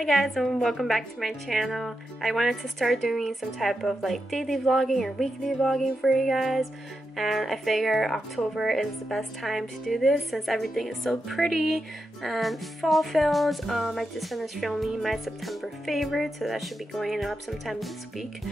Hi guys and welcome back to my channel. I wanted to start doing some type of like daily vlogging or weekly vlogging for you guys and I figure October is the best time to do this since everything is so pretty and fall fills. Um, I just finished filming my September favorite so that should be going up sometime this week.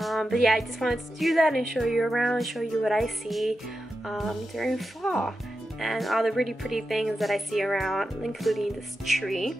Um, but yeah, I just wanted to do that and show you around, show you what I see um, during fall and all the really pretty things that I see around including this tree.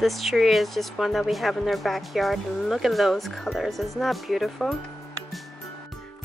This tree is just one that we have in our backyard and look at those colors. Isn't that beautiful?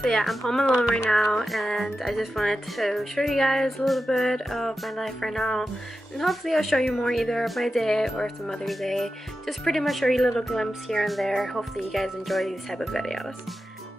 So yeah, I'm home alone right now and I just wanted to show you guys a little bit of my life right now and hopefully I'll show you more either of my day or some other day. Just pretty much show you a little glimpse here and there. Hopefully you guys enjoy these type of videos.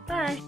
Bye!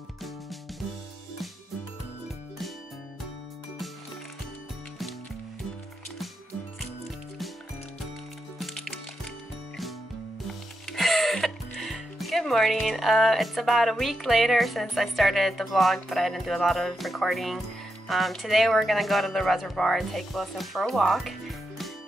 Good morning. Uh, it's about a week later since I started the vlog, but I didn't do a lot of recording. Um, today we're gonna go to the reservoir and take Wilson for a walk.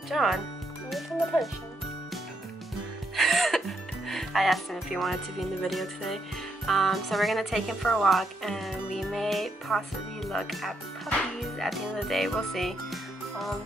John, where's the attention? I asked him if he wanted to be in the video today. Um, so we're gonna take him for a walk and we may possibly look at puppies at the end of the day. We'll see. Um,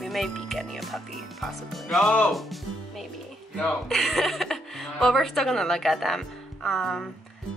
we may be getting a puppy, possibly. No! Maybe. No. well, we're still gonna look at them. Um,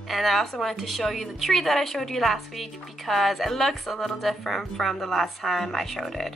and I also wanted to show you the tree that I showed you last week because it looks a little different from the last time I showed it.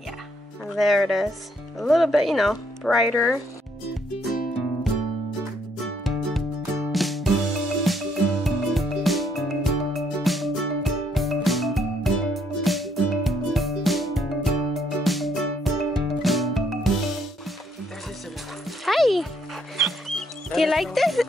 Yeah. There it is. A little bit, you know, brighter.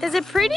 Is it pretty?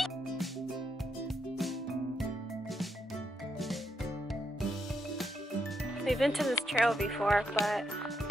We've been to this trail before, but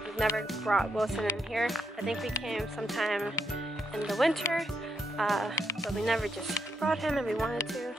we've never brought Wilson in here. I think we came sometime in the winter, uh, but we never just brought him and we wanted to.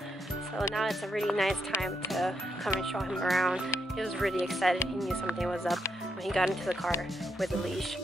So now it's a really nice time to come and show him around. He was really excited. He knew something was up when he got into the car with the leash.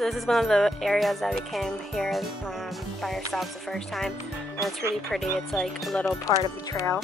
So this is one of the areas that we came here um, by ourselves the first time, and it's really pretty. It's like a little part of the trail.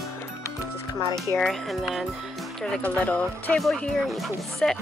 Just come out of here, and then there's like a little table here, and you can just sit.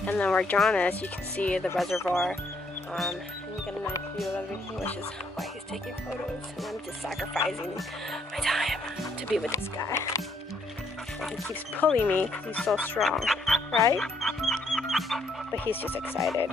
And then where John is, you can see the reservoir, um, and you get a nice view of everything, which is why he's taking photos. And I'm just sacrificing my time to be with this guy. He keeps pulling me. He's so strong, right? But he's just excited.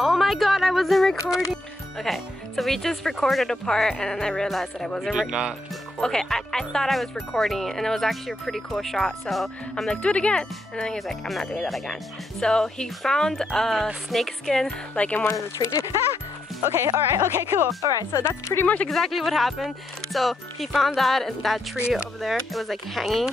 Oh my god, I wasn't recording. Okay, so we just recorded a part and then I realized that I wasn't You did not record. Okay, I, I thought I was recording and it was actually a pretty cool shot. So I'm like, do it again. And then he's like, I'm not doing that again. So he found a snake skin like in one of the trees. Ah! Okay, all right, okay, cool. All right, so that's pretty much exactly what happened. So he found that in that tree over there. It was like hanging,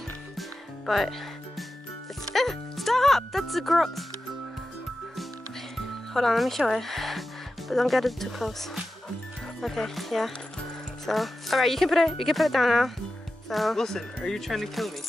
but it's, eh, stop, that's a gross. Hold on, let me show it. But don't get it too close. Okay, yeah. So, all right, you can put it. You can put it down now. So. Wilson, are you trying to kill me?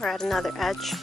We're at another edge.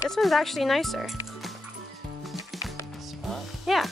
This one's actually nicer. Spot? Yeah.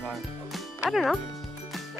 Why? I don't know.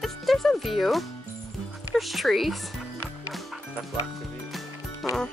It's, there's a view. There's trees. That blocks the Oh.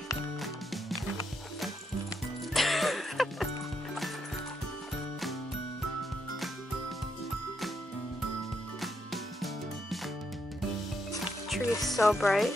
tree is so bright.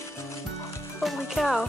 Holy cow.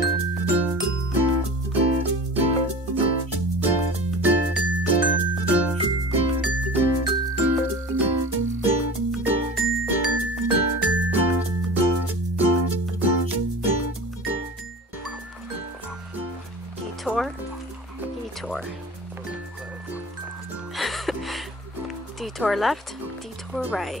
Detour left, detour right.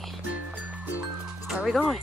Where are we going?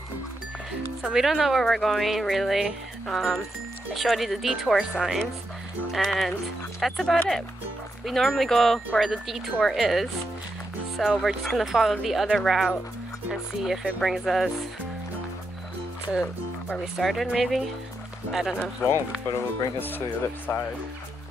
So we don't know where we're going really. Um, I showed you the detour signs and that's about it. We normally go where the detour is, so we're just gonna follow the other route and see if it brings us to where we started maybe. I don't know. It won't, but it will bring us to the other side.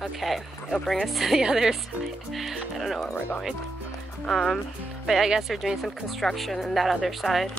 Okay, it'll bring us to the other side. I don't know where we're going. Um, but I guess they're doing some construction in that other side.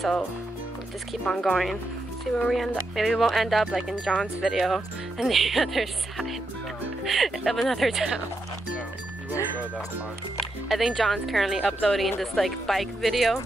So we'll just keep on going. See where we end up. Maybe we won't end up like in John's video in the other side No, of another town. no, you won't go that far. I think John's currently uploading this like bike video.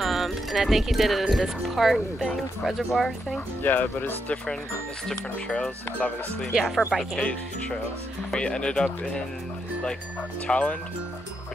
Um, and I think he did it in this park thing, reservoir thing. Yeah, but it's different. It's different trails. It's obviously Yeah, for biking. trails. We ended up in like Talland,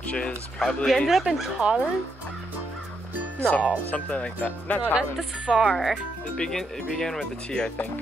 which is probably We ended up in Tallinn? No. some- something like that. Not no, Talland. that, that's far. It began. It began with a T, I think.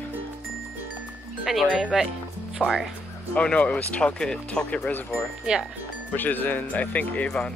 Anyway, but far. Oh no, it was Talcott Talcott Reservoir, Yeah. which is in I think Avon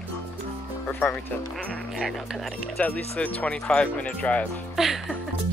or Farmington. Mm, I don't know, Connecticut. It's at least a 25 minute drive.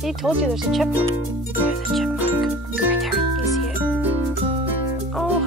He told you there's a chipmunk.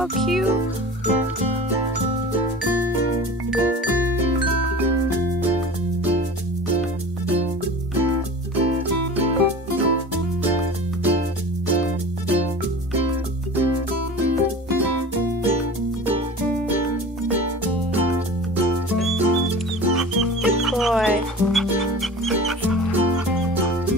How cute.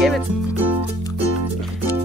When it.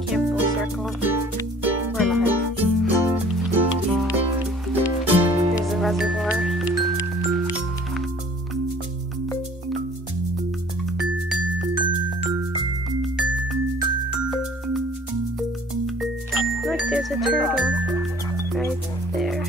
Can't full circle. We're live. Here's the reservoir. Look, there's a turtle right there.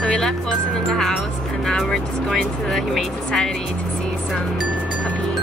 So we left Wilson in the house, we're just going to the Humane Society to see some puppies.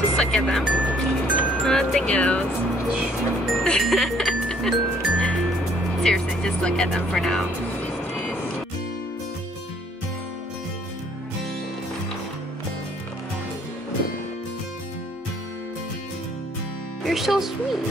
Just look at them. Nothing else. Seriously, just look at them for now. You're so sweet.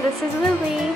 This is Lily.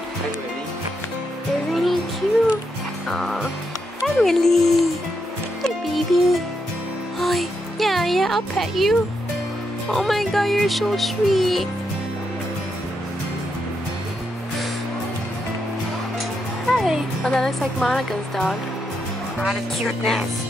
Isn't he cute? Aw. Hi, Willie. Hi, baby. Hi. Yeah, yeah, I'll pet you. Oh my god, you're so sweet. Hi. Oh, that looks like Monica's dog. Out of cuteness.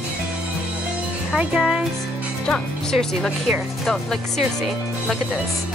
Hi, guys. John, seriously, look here. Don't, like, seriously, look at this.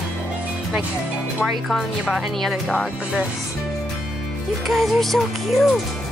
Like, why are you calling me about any other dog but this? You guys are so cute.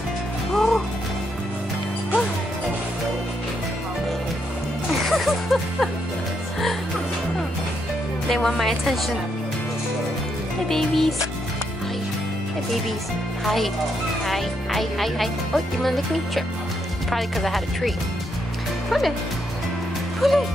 Want my attention. Hi, babies. Hi. Hi, babies. Hi. Hi. Hi. Hi. Hi. Oh, you wanna lick me? Sure. Probably because I had a treat. Pull it. Pull it.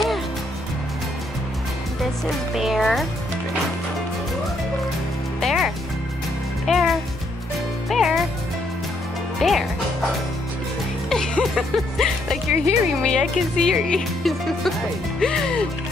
Yeah. This is Bear. Bear. Bear. Bear. Bear. like you're hearing me, I can see your ears.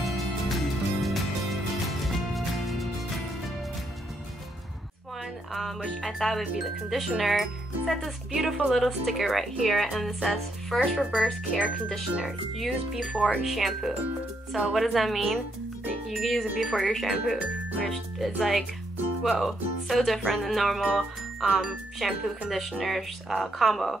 one, um, which I thought would be the conditioner, it's got this beautiful little sticker right here, and it says First Reverse Care Conditioner, use before shampoo. So what does that mean? You can use it before your shampoo, which is like, whoa, so different than normal um, shampoo conditioners uh, combo.